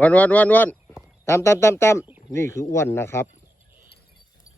วันวันวันวันตามตามตามตามนี่คืออ้วนนะครับ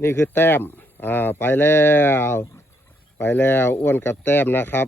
นี่คือแต้ม อ่า ไปแล้ว ไปแล้วอ้วนกับแต้มนะครับ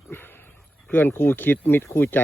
เพื่อนคู่คิดมิตรคู่ใจ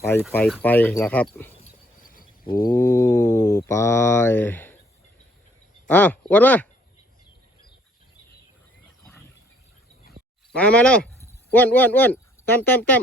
ไปไปไปนะครับโอ้ไปอ้าวอ้วนมา มามาแล้วอ้วนอ้วนอ้วนตามตามตาม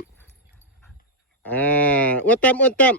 อ่าอ้วนตามอ้วนตาม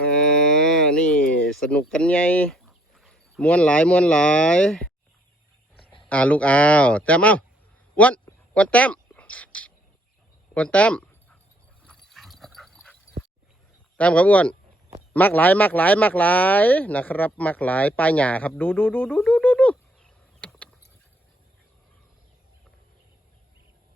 อ่า นี่สนุกกันไงมวนหลายมวนหลาย อ่าลูกอ้าวแต้มเอาอ้วนอ้วนแต้มอ้วนแต้มแต้มครับอ้วนมักหลายมักหลายมักหลายนะครับมักหลายปลายหยาครับดูดูดูดูดูดูดู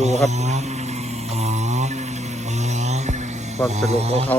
ดูครับ ความสนุกของเขา